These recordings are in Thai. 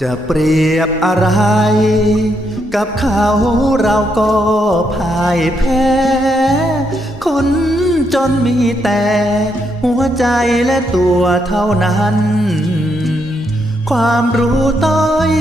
จะเปรียบอะไร กับเขาเราก็พ่ายแพ้ คนจนมีแต่ หัวใจและตัวเท่านั้น ความรู้ต้อย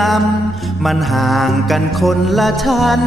ต่ำมันห่างกันคนละชั้น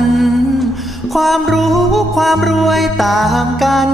ความรู้ความรวยต่างกัน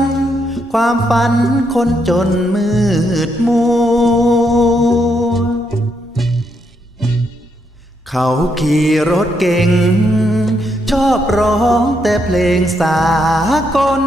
ความฝันคนจนมืดมัว เขาขี่รถเก่ง ชอบร้องแต่เพลงสากล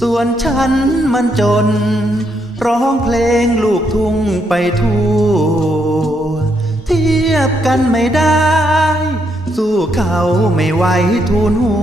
ส่วนฉันมันจน ร้องเพลงลูกทุ่งไปทั่ว เทียบกันไม่ได้ สู้เขาไม่ไหวทูนหั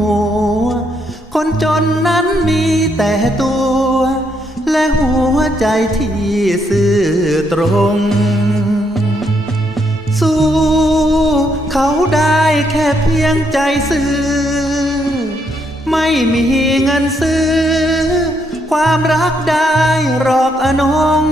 ว คนจนนั้นมีแต่ตัว และหัวใจที่ซื่อตรง ได้แค่เพียงใจซื้อ ไม่มีเงินซื้อ ความรักได้หรอกอนง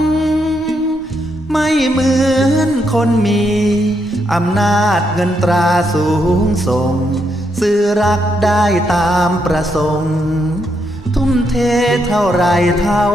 ไม่เหมือนคนมีอำนาจเงินตราสูงส่ง ซื้อรักได้ตามประสงค์ ทุ่มเทเท่าไรเท่า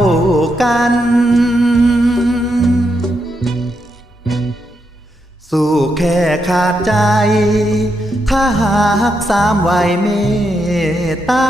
กัน สู้แค่ขาดใจ ถ้าหากสามวัยเมตตา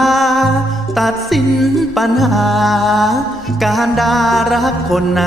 ตัดสินปัญหา การดารักคนไหน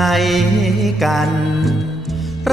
กัน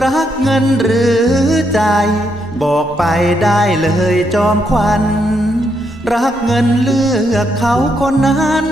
รักเงินหรือใจ บอกไปได้เลยจอมควัน รักเงินเลือกเขาคนนั้น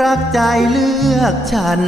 รักใจเลือกฉัน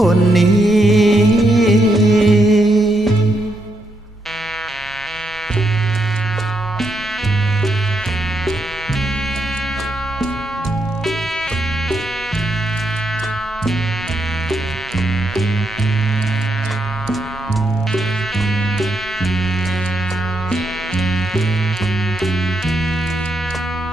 คนนี้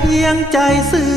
เพียงใจซื้อ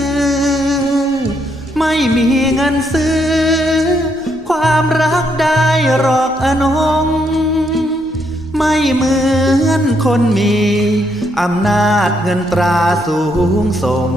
ไม่มีเงินซื้อ ความรักได้หรอกอนง ไม่เหมือนคนมีอำนาจเงินตราสูงส่ง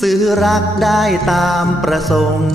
ซื้อรักได้ตามประสงค์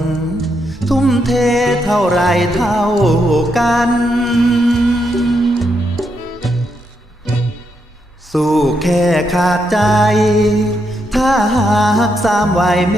ทุ่มเทเท่าไรเท่ากันสู้แค่ขาดใจ ถ้าหากสามวัยเม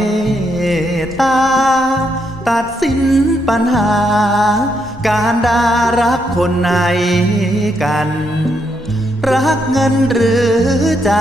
ตตา ตัดสินปัญหา การดารักคนไหนกัน รักเงินหรือใจ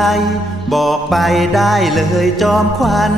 บอกไปได้เลยจอมควัน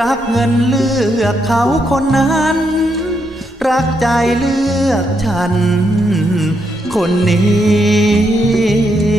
รักเงินเลือกเขาคนนั้น รักใจเลือกฉัน คนนี้